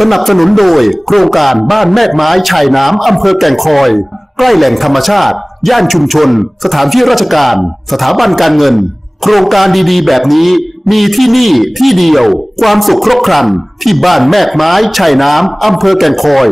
สนับสนุนโดย โครงการบ้านแม่กไม้ชายน้ำอำเภอแก่งคอย ใกล้แหล่งธรรมชาติ ย่านชุมชน สถานที่ราชการ สถาบันการเงิน โครงการดีๆ แบบนี้ มีที่นี่ที่เดียว ความสุขครบครันที่บ้านแม่กไม้ชายน้ำอำเภอแก่งคอย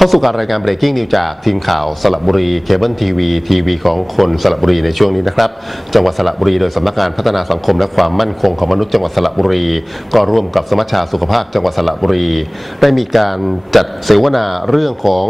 เข้าสู่การรายงาน breaking news จากทีมข่าวสระบุรีเคเบิลทีวีทีวีของคนสระบุรีในช่วงนี้นะครับ จังหวัดสระบุรีโดยสำนักงานพัฒนาสังคมและความมั่นคงของมนุษย์จังหวัดสระบุรี ก็ร่วมกับสมัชชาสุขภาพจังหวัดสระบุรี ได้มีการจัดเสวนาเรื่องของ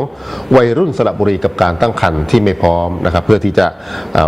วัยรุ่นสระบุรีกับการตั้งครรภ์ที่ไม่พร้อมนะครับเพื่อที่จะ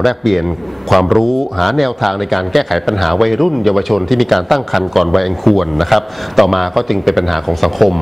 แลกเปลี่ยนความรู้หาแนวทางในการแก้ไขปัญหาวัยรุ่น เยาวชนที่มีการตั้งครรภ์ก่อนวัยอันควรนะครับ ต่อมาก็จึงเป็นปัญหาของสังคม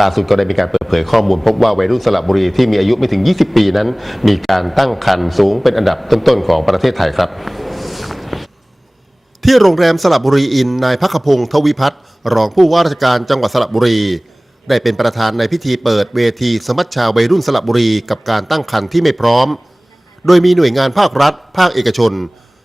ล่าสุดก็ได้มีการเปิดเผยข้อมูล พบว่าวัยรุ่นสระบุรีที่มีอายุไม่ถึง 20 ปีนั้น มีการตั้งครรภ์สูงเป็นอันดับต้นๆของประเทศไทยครับ ที่โรงแรมสระบุรีอินนายพักพงศ์ทวิพัฒน์รองผู้ว่าราชการจังหวัดสระบุรี ได้เป็นประธานในพิธีเปิดเวทีสมัชชาวัยรุ่นสระบุรีกับการตั้งครรภ์ที่ไม่พร้อม โดยมีหน่วยงานภาครัฐ ภาคเอกชน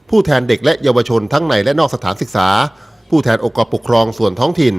ผู้แทนเด็กและเยาวชนทั้งในและนอกสถานศึกษา ผู้แทนองค์กรปกครองส่วนท้องถิ่น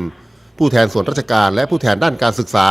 ผู้แทนส่วนราชการและผู้แทนด้านการศึกษา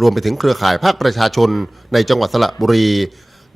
รวมไปถึงเครือข่ายภาคประชาชน ในจังหวัดสระบุรี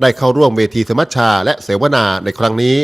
ได้เข้าร่วมเวทีสมัชชา และเสวนาในครั้งนี้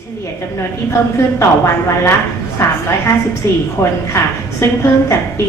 เฉลี่ยจำนวนที่เพิ่มขึ้นต่อวันวันละ 354 คนค่ะ ซึ่งเพิ่มจากปี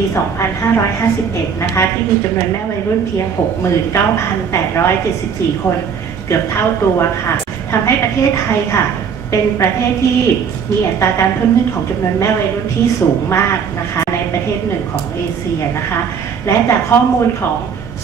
2551 นะคะ ที่มีจำนวนแม่วัยรุ่นเพียง 69,874 คน เกือบเท่าตัวค่ะทำให้ประเทศไทยค่ะ เป็นประเทศที่มีอัตราการเพิ่มขึ้นของจำนวนแม่วัยรุ่นที่สูงมากนะคะ ในประเทศหนึ่งของเอเชียนะคะ และจากข้อมูลของ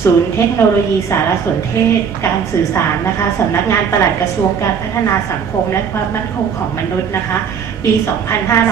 ศูนย์เทคโนโลยีสารสนเทศการสื่อสารนะคะสำนักงานปลัดกระทรวงการพัฒนาสังคมและความมั่นคงของมนุษย์นะคะ ปี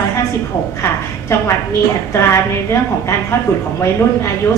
2556 ค่ะ จังหวัดมีอัตราในเรื่องของการคลอดบุตรของวัยรุ่นอายุ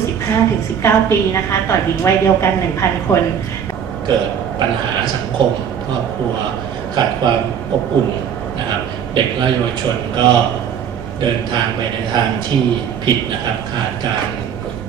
15-19 ปีนะคะ ต่อหญิงวัยเดียวกัน 1,000 คน เกิดปัญหาสังคมครอบครัว ขาดความอบอุ่นนะครับ เด็กและเยาวชนก็เดินทางไปในทางที่ผิดนะครับ ขาดการ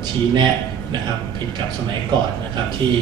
ชี้แนะนะครับ ผิดกับสมัยก่อนนะครับ ที่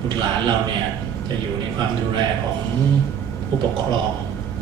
บุตรหลานเราเนี่ยจะอยู่ในความดูแลของผู้ปกครอง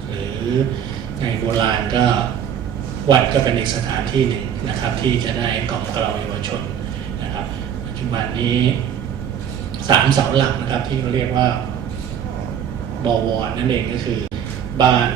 หรือในโบราณก็วัดก็เป็นอีกสถานที่หนึ่งนะครับ ที่จะได้กล่อมกล่อมเยาวชนนะครับ ปัจจุบันนี้สามเสาหลักนะครับที่เขาเรียกว่า บวรนั่นเองก็คือบ้าน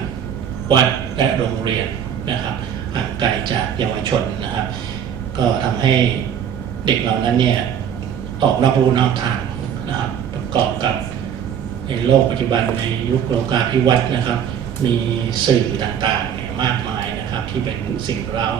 วัดและโรงเรียนนะครับห่างไกลจากเยาวชนนะครับ ก็ทำให้เด็กเหล่านั้นเนี่ยออกนอกรูนอกทางนะครับประกอบกับในโลกปัจจุบันในยุคโลกาภิวัตน์นะครับ มีสื่อต่างๆเนี่ยมากมายนะครับ ที่เป็นสิ่งเร้า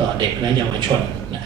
ต่อเด็กและเยาวชนนะครับ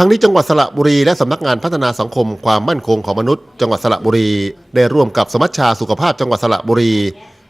ทั้งนี้จังหวัดสระบุรีและสำนักงานพัฒนาสังคมความมั่นคงของมนุษย์ จังหวัดสระบุรี ได้ร่วมกับสมัชชาสุขภาพจังหวัดสระบุรี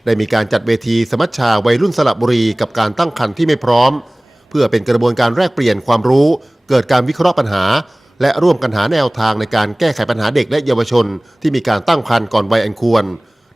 ได้มีการจัดเวทีสมัชชาวัยรุ่นสระบุรีกับการตั้งครรภ์ที่ไม่พร้อม เพื่อเป็นกระบวนการแลกเปลี่ยนความรู้ เกิดการวิเคราะห์ปัญหา และร่วมกันหาแนวทางในการแก้ไขปัญหาเด็กและเยาวชน ที่มีการตั้งครรภ์ก่อนวัยอันควร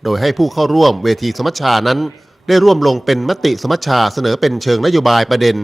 โดยให้ผู้เข้าร่วมเวทีสมัชชานั้น ได้ร่วมลงเป็นมติสมัชชาเสนอเป็นเชิงนโยบายประเด็น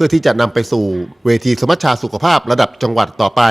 พื่อที่จะนำไปสู่เวทีสมัชชาสุขภาพระดับจังหวัดต่อไป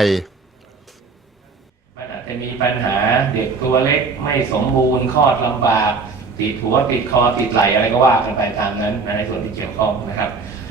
มันอาจจะมีปัญหาเด็กตัวเล็กไม่สมบูรณ์คลอดลำบาก ติดหัวติดคอติดไหลอะไรก็ว่ากันไปตามนั้นนะในส่วนที่เกี่ยวข้องนะครับ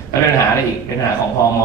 แล้วปัญหาอะไรอีกปัญหาของพอม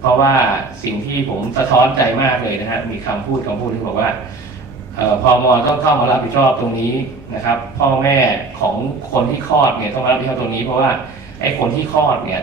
เพราะว่าสิ่งที่ผมสะท้อนใจมากเลยนะฮะมีคำพูดคำพูดที่บอกว่าออพอมต้องเข้ามารับผิดชอบตรงนี้นะครับ พ่อแม่ของคนที่คลอดเนี่ยต้องมารับผิดชอบตรงนี้ เพราะว่าไอ้คนที่คลอดเนี่ย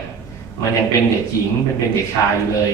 มันยังเป็นเด็กหญิงเป็นเป็นเด็กชายอยู่เลย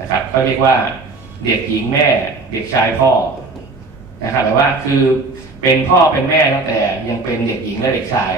นะครับ ก็เรียกว่าเด็กหญิงแม่เด็กชายพ่อนะครับแต่ว่าคือเป็นพ่อเป็นแม่ตั้งแต่ยังเป็นเด็กหญิงและเด็กชาย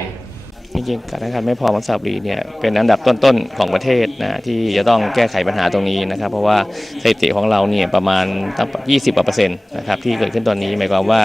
จริงๆการแข่งขันไม่พอมักสาบรีเนี่ยเป็นอันดับต้นๆของประเทศนะที่จะต้องแก้ไขปัญหาตรงนี้นะครับ เพราะว่าสถิติของเราเนี่ยประมาณตั้ง20กว่าเป็นนะครับที่เกิดขึ้นตอนนี้หมายความว่า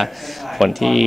คนที่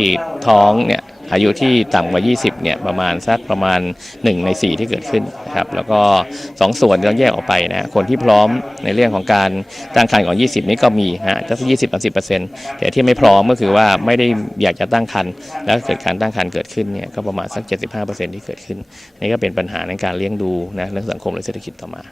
ท้องเนี่ย อายุที่ต่ำกว่า 20 เนี่ยประมาณสักประมาณ 1 ใน 4 ที่เกิดขึ้นนะครับแล้วก็ 2 ส่วนต้องแยกออกไปนะคนที่พร้อมในเรื่องของการตั้งครรภ์ก่อน 20 นี่ก็มีฮะถ้า20 30เปอร์เซ็นต์แต่ที่ไม่พร้อมก็คือว่าไม่ได้อยากจะตั้งครรภ์แล้วเกิดการตั้งครรภ์เกิดขึ้นเนี่ยก็ประมาณสัก 75เปอร์เซ็นต์ที่เกิดขึ้นนี่ก็เป็นปัญหาในการเลี้ยงดูนะเรื่องสังคมและเศรษฐกิจต่อมา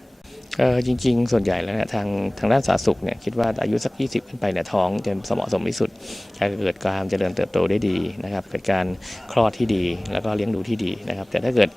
เออจริง ๆ ส่วนใหญ่แล้วเนี่ยทางทางด้านสาธารณสุขเนี่ยคิดว่าอายุสัก 20 ขึ้นไปเนี่ยท้องจะเหมาะสมที่สุดการเกิดการเจริญเติบโตได้ดีนะครับ เกิดการคลอดที่ดี แล้วก็เลี้ยงดูที่ดีนะครับ แต่ถ้าเกิด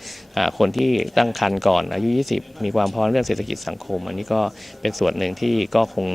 คนที่ตั้งครรภ์ก่อนอายุ 20 มีความพร้อมเรื่องเศรษฐกิจสังคม อันนี้ก็เป็นส่วนหนึ่งที่ก็คง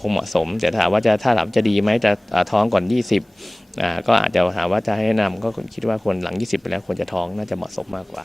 คงเหมาะสม แต่ถามว่าจะถ้าถามจะดีไหมจะท้องก่อน 20อ่าก็อาจจะถามว่าจะให้แนะนำก็คิดว่าคนหลัง 20 ไปแล้วควรจะท้องน่าจะเหมาะสมมากกว่า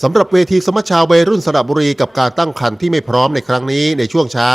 สำหรับเวทีสมัชชาวัยรุ่นสระบุรีกับการตั้งครรภ์ที่ไม่พร้อมในครั้งนี้ในช่วงเช้า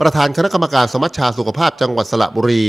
ประธานคณะกรรมการสมัชชาสุขภาพจังหวัดสระบุรี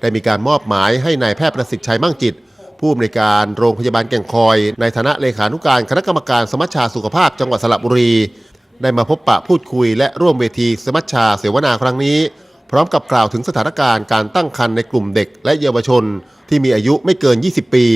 ได้มีการมอบหมายให้นายแพทย์ประสิทธิ์ชัยมั่งจิต ผู้อำนวยการโรงพยาบาลแก่งคอย ในฐานะเลขานุการคณะกรรมการสมัชชาสุขภาพจังหวัดสระบุรี ได้มาพบปะพูดคุย และร่วมเวทีสมัชชาเสวนาครั้งนี้ พร้อมกับกล่าวถึงสถานการณ์การตั้งครรภ์ในกลุ่มเด็กและเยาวชน ที่มีอายุไม่เกิน 20 ปี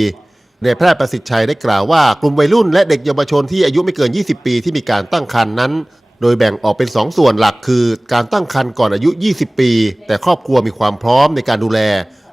นายแพทย์ประสิทธิ์ชัยได้กล่าวว่ากลุ่มวัยรุ่นและเด็กเยาวชนที่อายุไม่เกิน 20 ปีที่มีการตั้งครรภ์นั้น โดยแบ่งออกเป็น 2 ส่วนหลักคือ การตั้งครรภ์ก่อนอายุ 20 ปี แต่ครอบครัวมีความพร้อมในการดูแล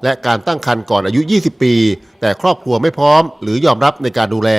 และการตั้งครรภ์ก่อนอายุ 20 ปี แต่ครอบครัวไม่พร้อม หรือยอมรับในการดูแล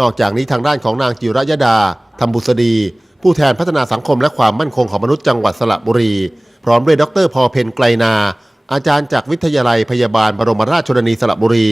นอกจากนี้ทางด้านของนางจิรยดาธรรมบุษดี ผู้แทนพัฒนาสังคมและความมั่นคงของมนุษย์จังหวัดสระบุรี พร้อมด้วยดรพอเพนไกลนาอาจารย์จากวิทยาลัยพยาบาลบรมราชชนนีสระบุรี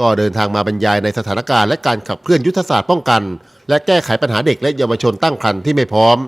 ก็เดินทางมาบรรยายในสถานการณ์และการขับเคลื่อนยุทธศาสตร์ป้องกัน และแก้ไขปัญหาเด็กและเยาวชนตั้งครรภ์ที่ไม่พร้อม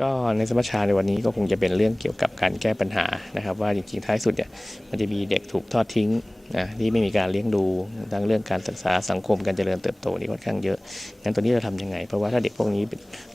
ก็ในสมัชชาในวันนี้ก็คงจะเป็นเรื่องเกี่ยวกับการแก้ปัญหานะครับ ว่าจริงๆท้ายสุดเนี่ยมันจะมีเด็กถูกทอดทิ้งนะที่ไม่มีการเลี้ยงดูทั้งเรื่องการศึกษาสังคมการเจริญเติบโตนี่ค่อนข้างเยอะงั้นตัวนี้จะทำยังไง เพราะว่าถ้าเด็กพวกนี้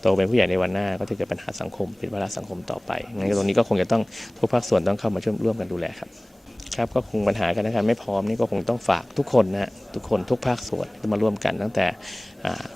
โตเป็นผู้ใหญ่ในวันหน้า ก็จะเกิดปัญหาสังคมเป็นภาระสังคมต่อไปงั้นตรงนี้ก็คงจะต้องทุกภาคส่วนต้องเข้ามาช่วยร่วมกันดูแลครับ ครับก็คงปัญหาการทำไม่พร้อมนี่ก็คงต้องฝากทุกคนนะทุกคนทุกภาคส่วนมาร่วมกันตั้งแต่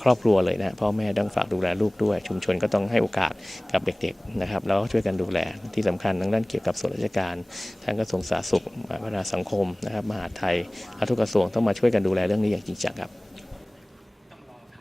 ครอบครัวเลยนะพ่อแม่ต้องฝากดูแลลูกด้วย ชุมชนก็ต้องให้โอกาสกับเด็กๆนะครับแล้วก็ช่วยกันดูแลที่สำคัญทางด้านเกี่ยวกับส่วนราชการทางกระทรวงสาธารณสุขพัฒนาสังคมนะครับมหาดไทยและทุกกระทรวงต้องมาช่วยกันดูแลเรื่องนี้อย่างจริงจังครับ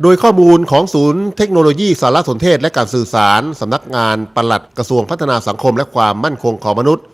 โดยข้อมูลของศูนย์เทคโนโลยีสารสนเทศและการสื่อสาร สำนักงานปลัดกระทรวงพัฒนาสังคมและความมั่นคงของมนุษย์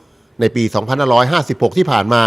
ในปี 2556 ที่ผ่านมา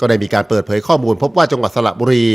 ก็ได้มีการเปิดเผยข้อมูลพบว่าจังหวัดสระบุรี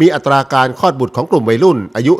มีอัตราการคลอดบุตรของกลุ่มวัยรุ่น อายุ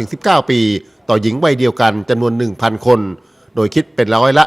15-19 ปี ต่อหญิงวัยเดียวกันจำนวน 1,000 คน โดยคิดเป็นร้อยละ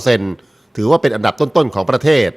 48.26%ถือว่าเป็นอันดับต้นๆของประเทศ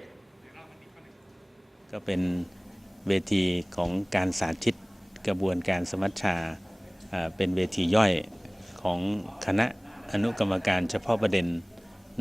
ก็เป็นเวทีของการสาธิตกระบวนการสมัชชาอ่าเป็นเวทีย่อยของคณะอนุกรรมการเฉพาะประเด็น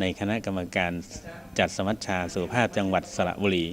ในคณะกรรมการจัดสมัชชาสุขภาพจังหวัดสระบุรี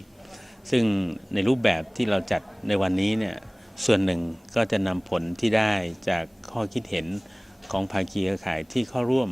ซึ่งในรูปแบบที่เราจัดในวันนี้เนี่ยส่วนหนึ่งก็จะนำผลที่ได้จากข้อคิดเห็นของภาคีเครือข่ายที่เข้าร่วม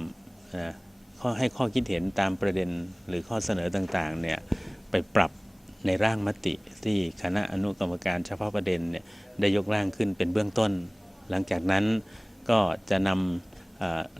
นะข้อให้ข้อคิดเห็นตามประเด็นหรือข้อเสนอต่างๆเนี่ยไปปรับในร่างมติที่คณะอนุกรรมการเฉพาะประเด็นเนี่ยได้ยกร่างขึ้นเป็นเบื้องต้น หลังจากนั้นก็จะนำ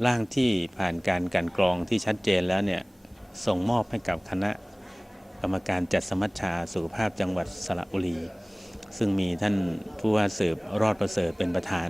ร่างที่ผ่านการกันกรองที่ชัดเจนแล้วเนี่ยส่งมอบให้กับคณะกรรมการจัดสมัชชาสุขภาพจังหวัดสระบุรี ซึ่งมีท่านผู้ว่าสืบรอดประเสริฐเป็นประธาน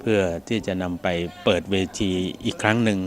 เพื่อที่จะนำไปเปิดเวทีอีกครั้งหนึ่ง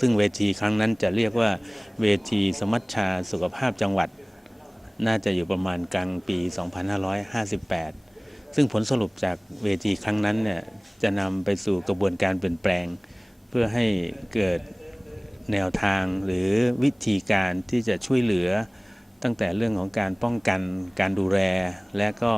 ซึ่งเวทีครั้งนั้นจะเรียกว่าเวทีสมัชชาสุขภาพจังหวัด น่าจะอยู่ประมาณกลางปี 2558 ซึ่งผลสรุปจากเวทีครั้งนั้นเนี่ยจะนำไปสู่กระบวนการเปลี่ยนแปลง เพื่อให้เกิดแนวทางหรือวิธีการที่จะช่วยเหลือ ตั้งแต่เรื่องของการป้องกันการดูแลและก็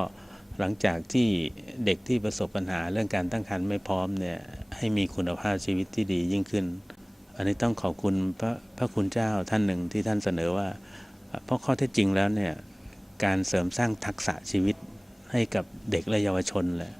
หลังจากที่เด็กที่ประสบปัญหาเรื่องการตั้งครรภ์ไม่พร้อมเนี่ยให้มีคุณภาพชีวิตที่ดียิ่งขึ้น อันนี้ต้องขอบคุณพระพระคุณเจ้าท่านหนึ่งที่ท่านเสนอว่า เพราะข้อเท็จจริงแล้วเนี่ยการเสริมสร้างทักษะชีวิต ให้กับเด็กและเยาวชนแหละ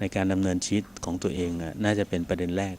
ในการดำเนินชีวิตของตัวเองน่ะน่าจะเป็นประเด็นแรก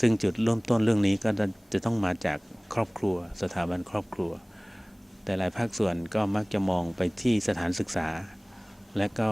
ซึ่งจุดเริ่มต้นเรื่องนี้ก็จะต้องมาจากครอบครัว สถาบันครอบครัว แต่หลายภาคส่วนก็มักจะมองไปที่สถานศึกษา และก็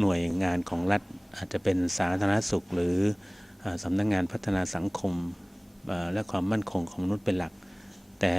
หน่วยงานของรัฐอาจจะเป็นสาธารณสุข หรือสำนักงงานพัฒนาสังคมและความมั่นคงของมนุษย์เป็นหลัก แต่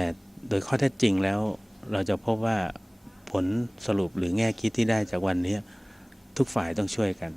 โดยข้อเท็จจริงแล้วเราจะพบว่าผลสรุปหรือแง่คิดที่ได้จากวันนี้ ทุกฝ่ายต้องช่วยกัน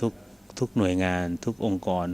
ทุกทุกหน่วยงาน ทุกองค์กร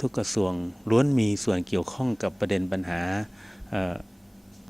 ทุกกระทรวงล้วนมีส่วนเกี่ยวข้องกับประเด็นปัญหา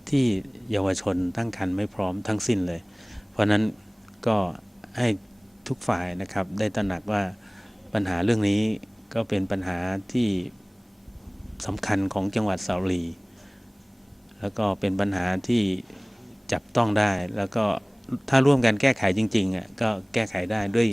ที่เยาวชนตั้งครรภ์ไม่พร้อมทั้งสิ้นเลย เพราะฉะนั้นก็ให้ทุกฝ่ายนะครับได้ตระหนักว่าปัญหาเรื่องนี้ก็เป็นปัญหาที่สำคัญของจังหวัดสระบุรี แล้วก็เป็นปัญหาที่จับต้องได้แล้วก็ ถ้าร่วมกันแก้ไขจริงๆอะก็แก้ไขได้ด้วย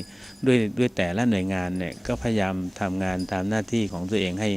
ด้วยด้วยแต่ละหน่วยงานเนี่ยก็พยายามทำงานตามหน้าที่ของตัวเองให้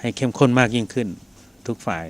ให้เข้มข้นมากยิ่งขึ้น ทุกฝ่าย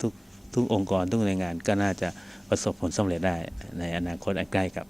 ทุกทุกองค์กรทุกหน่วยงานก็น่าจะประสบผลสำเร็จได้ในอนาคตอันใกล้ครับ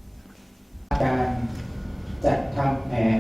การจัดทำแผน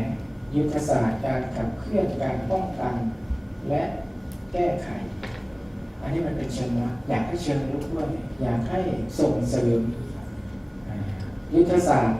ยุทธศาสตร์การขับเคลื่อนการป้องกัน และแก้ไข อันนี้มันเป็นเชิงวัดอยากให้เชิงลุกด้วยอยากให้ส่งเสริม ยุทธศาสตร์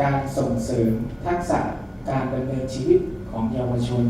การส่งเสริมทักษะการดำเนินชีวิตของเยาวชน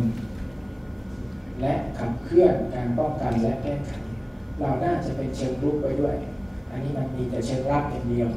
และขับเคลื่อนการป้องกันและแก้ไขเราน่าจะเป็นเชิงลุกไปด้วย อันนี้มันมีแต่เชิงรับอย่างเดียว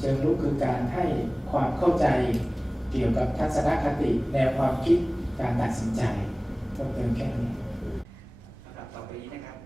เชิงลุกคือการให้ความเข้าใจเกี่ยวกับทัศนคติแนวความคิดการตัดสินใจก็เพียงแค่นี้ลำดับต่อไปนี้นะครับ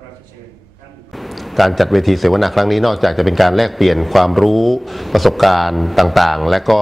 เราจะเชิญท่าน การจัดเวทีเสวนาครั้งนี้นอกจากจะเป็นการแลกเปลี่ยนความรู้ประสบการณ์ต่างๆ และก็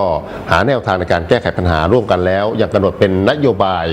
หาแนวทางในการแก้ไขปัญหาร่วมกันแล้ว ยังกำหนดเป็นนโยบาย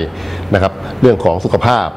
นะครับเรื่องของสุขภาพ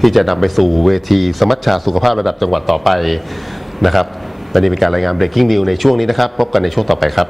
ที่จะนำไปสู่เวทีสมัชชาสุขภาพระดับจังหวัดต่อไปนะครับและนี่เป็นการรายงาน breaking news ในช่วงนี้นะครับ พบกันในช่วงต่อไปครับ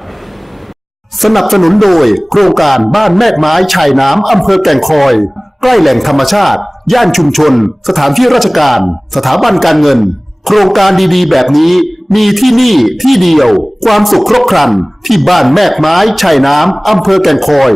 สนับสนุนโดยโครงการบ้านแม่กไม้ชายน้ำอำเภอแก่งคอย ใกล้แหล่งธรรมชาติ ย่านชุมชน สถานที่ราชการ สถาบันการเงิน โครงการดีๆ แบบนี้มีที่นี่ที่เดียว ความสุขครบครันที่บ้านแมกไม้ชายน้ำอำเภอแก่งคอย